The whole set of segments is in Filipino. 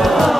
아.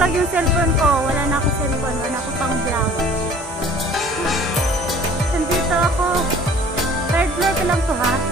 nag-plug yung cellphone ko. Wala na akong cellphone. Wala na akong pang vlog. Nandito ako. Third floor ko lang to ha.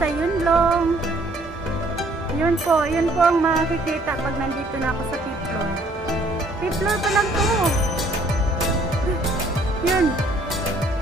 sa Yunlong. Yun po, yun po ang makikita pag nandito na ako sa fifth floor. Fifth floor pa lang to. Yun.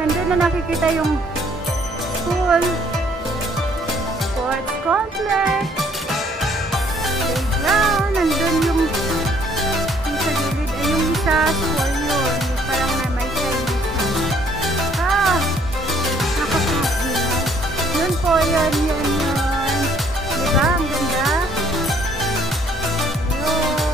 Nandun na nakikita yung school. Sports complex.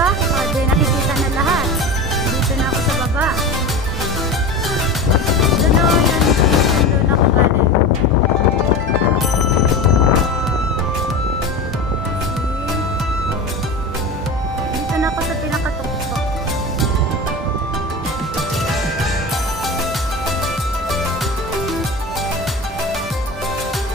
diba? Order nakikita na lahat. Dito na ako sa baba. Ano Doon ano na ako yan. Doon ako galing.